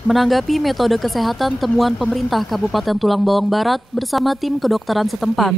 Menanggapi metode kesehatan temuan pemerintah Kabupaten Tulang Bawang Barat bersama tim kedokteran setempat,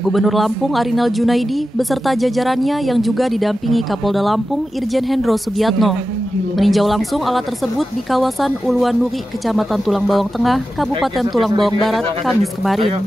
Gubernur Lampung Arinal Junaidi beserta jajarannya yang juga didampingi Kapolda Lampung Irjen Hendro Sugiatno meninjau langsung alat tersebut di kawasan Uluan Nuri, Kecamatan Tulang Bawang Tengah, Kabupaten Tulang Bawang Barat, Kamis kemarin.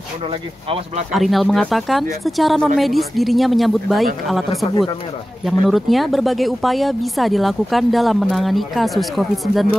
Arinal mengatakan secara non-medis dirinya menyambut baik alat tersebut, yang menurutnya berbagai upaya bisa dilakukan dalam menangani kasus COVID-19.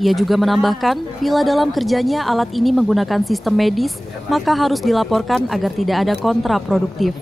Ia juga menambahkan, bila dalam kerjanya alat ini menggunakan sistem medis, maka harus dilaporkan agar tidak ada kontraproduktif.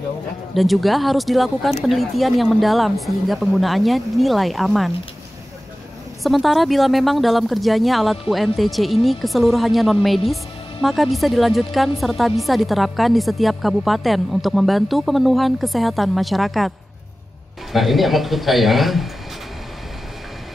Dan juga harus dilakukan penelitian yang mendalam sehingga penggunaannya dinilai aman. Sementara bila memang dalam kerjanya alat UNTC ini keseluruhannya non-medis, maka bisa dilanjutkan serta bisa diterapkan di setiap kabupaten untuk membantu pemenuhan kesehatan masyarakat. Nah ini maksud saya,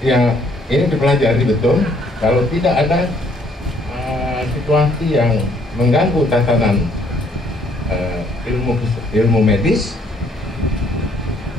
yang ini dipelajari betul kalau tidak ada uh, situasi yang mengganggu tatanan uh, ilmu ilmu medis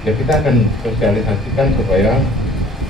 ya kita akan sosialisasikan supaya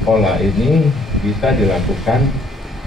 pola ini bisa dilakukan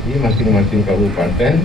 di masing-masing kabupaten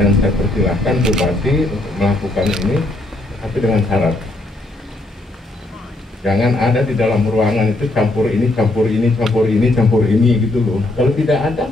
dan saya persilahkan bupati untuk melakukan ini tapi dengan syarat Jangan ada di dalam ruangan itu campur ini, campur ini, campur ini, campur ini gitu loh. Kalau tidak ada,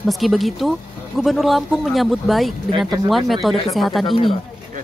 Meski begitu, Gubernur Lampung menyambut baik dengan temuan metode kesehatan ini.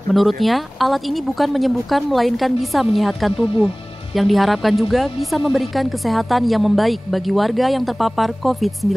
Menurutnya, alat ini bukan menyembuhkan melainkan bisa menyehatkan tubuh. Yang diharapkan juga bisa memberikan kesehatan yang membaik bagi warga yang terpapar COVID-19.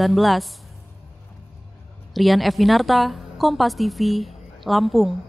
Rian F. Winarta, Kompas TV, Lampung.